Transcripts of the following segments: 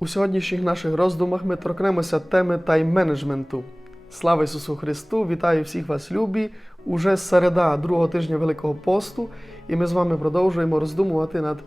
У сьогоднішніх наших роздумах ми торкнемося теми тайм-менеджменту. Слава Ісусу Христу! Вітаю всіх вас, любі! Уже середа другого тижня Великого посту, і ми з вами продовжуємо роздумувати над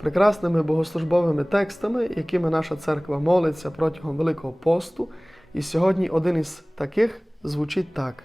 прекрасними богослужбовими текстами, якими наша церква молиться протягом Великого посту. І сьогодні один із таких звучить так: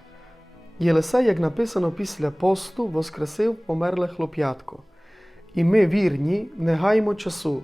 Єлисей, як написано після посту, воскресив померле хлоп'ятко. І ми, вірні, не гаймо часу,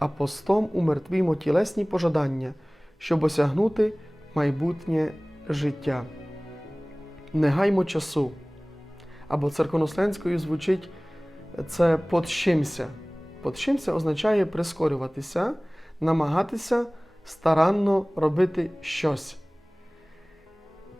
а постом умертвімо тілесні пожадання, щоб осягнути майбутнє життя. Не гаймо часу. Або церконослянською звучить це подщимся. Подщимся означає прискорюватися, намагатися старанно робити щось.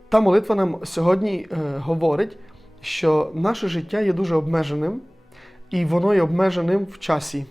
Та молитва нам сьогодні е, говорить, що наше життя є дуже обмеженим, і воно є обмеженим в часі.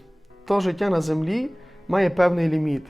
То життя на землі має певний ліміт.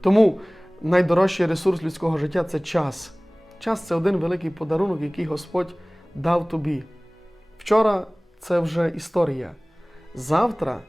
Тому найдорожчий ресурс людського життя це час. Час це один великий подарунок, який Господь дав тобі. Вчора це вже історія. Завтра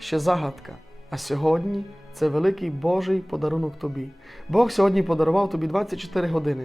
ще загадка. А сьогодні це великий Божий подарунок тобі. Бог сьогодні подарував тобі 24 години,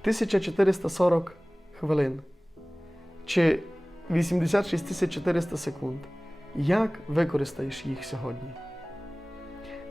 1440 хвилин чи 86 400 секунд. Як використаєш їх сьогодні?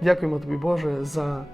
Дякуємо тобі, Боже, за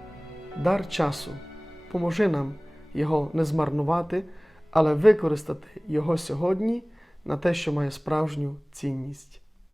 дар часу. Поможи нам його не змарнувати, але використати його сьогодні на те, що має справжню цінність.